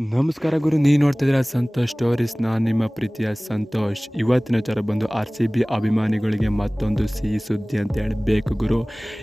ನಮಸ್ಕಾರ ಗುರು, ನೀವು ನೋಡ್ತಿದ್ದೀರ ಸಂತೋಷ್ ಸ್ಟೋರೀಸ್ ನಾನು ನಿಮ್ಮ ಪ್ರೀತಿಯ ಸಂತೋಷ್. ಇವತ್ತಿನ ವಿಚಾರ ಬಂದು ಆರ್ ಸಿ ಬಿ ಅಭಿಮಾನಿಗಳಿಗೆ ಮತ್ತೊಂದು ಸಿಹಿ ಸುದ್ದಿ ಅಂತ ಹೇಳಬೇಕು ಗುರು.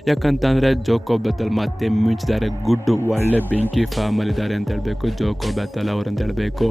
ಯಾಕಂತಂದರೆ ಜೋಕೋ ಬೆತ್ತಲ್ ಮತ್ತೆ ಮಿಂಚಿದ್ದಾರೆ. ಗುಡ್ಡು ಒಳ್ಳೆ ಬೆಂಕಿ ಫಾರ್ಮಲ್ಲಿದ್ದಾರೆ ಅಂತ ಹೇಳಬೇಕು, ಜೋಕೋ ಬೆತ್ತಲ್ ಅವರು ಅಂತ ಹೇಳಬೇಕು.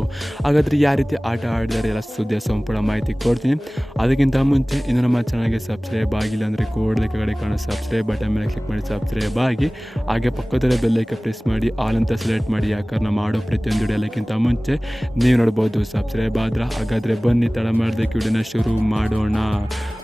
ಹಾಗಾದ್ರೆ ಯಾವ ರೀತಿ ಆಟ ಆಡಿದ್ದಾರೆ ಎಲ್ಲ ಸುದ್ದಿಯ ಸಂಪೂರ್ಣ ಮಾಹಿತಿ ಕೊಡ್ತೀನಿ. ಅದಕ್ಕಿಂತ ಮುಂಚೆ ಇನ್ನು ನಮ್ಮ ಚಾನಲ್ಗೆ ಸಬ್ಸ್ಕ್ರೈಬ್ ಆಗಿಲ್ಲ ಅಂದರೆ ಕೂಡಲೇ ಕಡೆ ಕಾಣೋ ಸಬ್ಸ್ಕ್ರೈಬ್ ಬಟನ್ ಮೇಲೆ ಕ್ಲಿಕ್ ಮಾಡಿ ಸಬ್ಸ್ಕ್ರೈಬ್ ಆಗಿ ಹಾಗೆ ಪಕ್ಕದಲ್ಲೇ ಬೆಲ್ಲೈಕೆ ಪ್ರೆಸ್ ಮಾಡಿ, ಆಲ್ ಅಂತ ಸೆಲೆಕ್ಟ್ ಮಾಡಿ ಯಾಕಂದ್ರೆ ಮಾಡೋ ಪ್ರತಿಯೊಂದು ಎಲ್ಲಕ್ಕಿಂತ ಮುಂಚೆ ನೀವು ನೋಡ್ಬೋದು ಸಬ್ಸ್ಕ್ರೈಬ್ ಆದ್ರೆ ಹಾಗಾದರೆ ಬನ್ನಿ ತಡ ಮಾಡದೆ ವಿಡಿಯೋನ ಶುರು ಮಾಡೋಣ.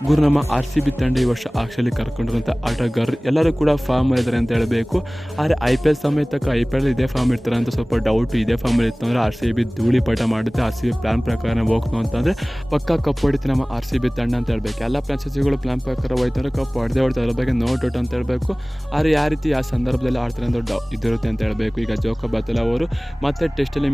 ಗುರು ನಮ್ಮ ಆರ್ ಸಿ ಬಿ ತಂಡ ಈ ವರ್ಷ ಆಕ್ಚುಲಿ ಕರ್ಕೊಂಡಿರುವಂಥ ಆಟಗಾರರು ಎಲ್ಲರೂ ಕೂಡ ಫಾರ್ಮ್ ಇದ್ದಾರೆ ಅಂತ ಹೇಳಬೇಕು. ಆದರೆ ಐ ಪಿ ಎಲ್ ಸಮೇತಕ್ಕೆ ಐ ಪಿ ಎಲ್ ಇದೇ ಫಾರ್ಮ್ ಇರ್ತಾರೆ ಅಂತ ಸ್ವಲ್ಪ ಡೌಟ್ ಇದೇ ಫಾರ್ಮಲ್ಲಿ ಇತ್ತು ಅಂದರೆ ಆರ್ ಸಿ ಬಿ ಧೂಳಿ ಪಟ ಮಾಡುತ್ತೆ, ಆರ್ ಸಿ ಬಿ ಪ್ಲಾನ್ ಪ್ರಕಾರ ಹೋಗ್ತು ಅಂತಂದರೆ ಪಕ್ಕ ಕಪ್ ಹೊಡಿತು ನಮ್ಮ ಆರ್ ಸಿ ಬಿ ತಂಡ ಅಂತ ಹೇಳಬೇಕು. ಎಲ್ಲ ಫ್ರಾಂಚೈಸಿಗಳು ಪ್ಲಾನ್ ಪ್ರಕಾರ ಹೋಯ್ತು ಅಂದರೆ ಕಪ್ ಹೊಡೆದೇ ಹೊಡ್ತಾರೆ, ಅದ್ರ ಬಗ್ಗೆ ನೋ ಡೌಟ್ ಅಂತ ಹೇಳಬೇಕು. ಆದರೆ ಯಾವ ರೀತಿ ಆ ಸಂದರ್ಭದಲ್ಲಿ ಆಡ್ತಾರೆ ಅಂತ ಡೌ ಇದಿರುತ್ತೆ ಅಂತ ಹೇಳಬೇಕು. ಈಗ ಜೋಕ ಬತ್ತಲ ಅವರು ಮತ್ತೆ ಟೆಸ್ಟಲ್ಲಿ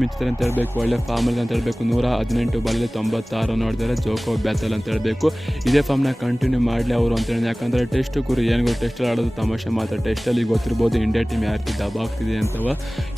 ಮಿಂಚಿದ್ರೆ ಅಂತ ಹೇಳಬೇಕು, ಒಳ್ಳೆ ಫಾರ್ಮಲ್ಲಿ ಅಂತ ಹೇಳಬೇಕು. ನೂರ ಹದಿನೆಂಟು ಬಾಲಲ್ಲಿ ತೊಂಬತ್ತಾರು ನೋಡಿದರೆ ಜೋಕೋ ಬ್ಯಾತಲ್ ಅಂತ ಹೇಳಬೇಕು. ಇದೇ ಫಾರ್ಮ್ನ ಕಂಟಿನ್ಯೂ ಮಾಡಲಿ ಅವರು ಅಂತ ಹೇಳಿ ಯಾಕಂದರೆ ಟೆಸ್ಟ್ ಕುರಿ ಏನು ಗೊತ್ತು ಟೆಸ್ಟಲ್ಲಿ ಆಡೋದು ತಮಾಷೆ ಮಾತ್ರ. ಟೆಸ್ಟಲ್ಲಿ ಗೊತ್ತಿರ್ಬೋದು ಇಂಡಿಯಾ ಟೀಮ್ ಯಾರಿಗೆ ದಬಾಗ್ತಿದೆ ಅಂತವ.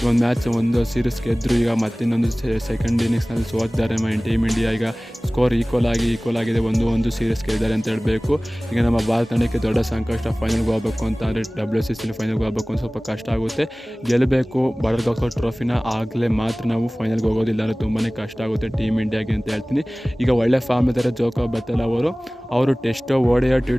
ಈ ಒಂದು ಮ್ಯಾಚ್ ಒಂದು ಸೀರೀಸ್ ಗೆದ್ದರು ಈಗ ಮತ್ತಿನ್ನೊಂದು ಸೆಕೆಂಡ್ ಇನ್ನಿಂಗ್ಸ್ನಲ್ಲಿ ಸೋತಿದ್ದಾರೆ ಮೈ ಟೀಮ್ ಇಂಡಿಯಾ ಈಗ ಸ್ಕೋರ್ ಈಕ್ವಲ್ ಆಗಿ ಈಕ್ವಲ್ ಆಗಿದೆ. ಒಂದು ಒಂದು ಸೀರೀಸ್ ಗೆದ್ದಾರೆ ಅಂತ ಹೇಳಬೇಕು. ಈಗ ನಮ್ಮ ಭಾರತ ತಂಡಕ್ಕೆ ದೊಡ್ಡ ಸಂಕಷ್ಟ. ಫೈನಲ್ಗೆ ಹೋಗಬೇಕು ಅಂತ ಅಂದರೆ ಡಬ್ಲ್ಯೂ ಸಿ ಸಿಲಿ ಫೈನಲ್ಗೆ ಹೋಗಬೇಕು ಅಂತ ಸ್ವಲ್ಪ ಕಷ್ಟ ಆಗುತ್ತೆ. ಗೆಲ್ಲಬೇಕು ಬಾರ್ಡರ್ ಗೌಸ್ಕರ್ ಟ್ರೋಫಿನ ಆಗಲೇ ಮಾತ್ರ ನಾವು ಫೈನಲ್ಗೆ ಹೋಗೋದಿಲ್ಲ ಅಂದರೆ ತುಂಬಾ ಕಷ್ಟ ಆಗುತ್ತೆ ಟೀಮ್ ಇಂಡಿಯಾಗೆ ಅಂತ ಹೇಳ್ತೀನಿ. ಈಗ ಒಳ್ಳೆ ಫಾರ್ಮ್ ಇದ್ದಾರೆ ಜೋಕಾ ಬತ್ತಲ್ ಅವರು. ಅವರು ಟೆಸ್ಟೋ ಓಡಿಯೋ ಟಿ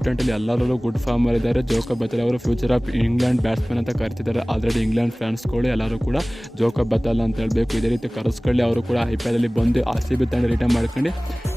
ಟ್ವೆಂಟಿಲಿ ಎಲ್ಲರಲ್ಲೂ ಗುಡ್ ಫಾರ್ಮರ್ ಇದ್ದಾರೆ. ಜೋಕಾ ಬತ್ತಲ್ ಅವರು ಫ್ಯೂಚರ್ ಆಫ್ ಇಂಗ್ಲೆಂಡ್ ಬ್ಯಾಟ್ಸ್ಮನ್ ಅಂತ ಕರಿತಿದ್ದಾರೆ. ಆಲ್ರೆಡಿ ಇಂಗ್ಲೆಂಡ್ ಫ್ಯಾನ್ಸ್ಗಳು ಎಲ್ಲರೂ ಕೂಡ ಜೋಕಾ ಬತ್ತಲ್ ಅಂತ ಹೇಳಬೇಕು. ಇದೇ ರೀತಿ ಕರೆಸ್ಕೊಳ್ಳಿ, ಅವರು ಕೂಡ ಐ ಪಿ ಎಲ್ ಅಲ್ಲಿ ಬಂದು ಆರ್ ಸಿ ಬಿ ತಂಡ ರಿಟರ್ನ್ ಮಾಡ್ಕೊಂಡು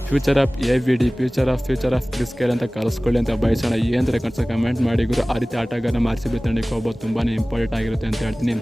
future of A V D, future of future of Chris Gayle ಅಂತ ಕಲಿಸ್ಕೊಳ್ಳಿ ಅಂತ ಬಯಸೋಣ. ಏನಂದ್ರೆ ಕನ್ಸ ಕಮೆಂಟ್ ಮಾಡಿ ಗುರು. ಆ ರೀತಿ ಆಟಗಾರನ ಮಾರ್ಸಿ ಬಿ ತಂಡಕ್ಕೆ ಹೋಗೋದು ತುಂಬಾ ಇಂಪಾರ್ಟೆಂಟ್ ಆಗಿರುತ್ತೆ ಅಂತ ಹೇಳ್ತೀನಿ.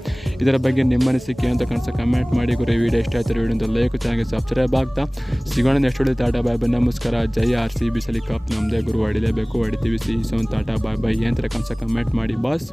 ಇದರ ಬಗ್ಗೆ ನಿಮ್ಮ ಅನಿಸಿಕೆ ಅಂತ ಕನ್ಸ ಕಮೆಂಟ್ ಮಾಡಿ ಗುರು. ಈ ವಿಡಿಯೋ ಇಷ್ಟ ಆಯ್ತಾರೆ ವಿಡಿಯೋ ಲೈಕ್ ಚೆನ್ನಾಗಿ ಸಬ್ಸ್ಕ್ರೈಬ್ ಆಗ್ತಾ. ಸಿಗೋಣ next video tata bye bye. ನಮಸ್ಕಾರ. ಜೈ ಆರ್ ಸಿ ಬಿ ಸಲಿ ಕಪ್ ನಮ್ಮದೇ ಗುರು ಹೊಡಿಲೇಬೇಕು ಹೊಡಿತೀವಿ ಸೀಸೋನ್ ಟಾಟಾ ಬಾಯ್ ಬೈ ಏನಂತಾರೆ ಕನ್ಸ ಕಮೆಂಟ್ ಮಾಡಿ ಬಾಸ್.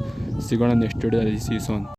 ಸಿಗೋಣ ನೆಕ್ಸ್ಟ್ ವಿಡಿಯೋ ಸೀಸೋನ್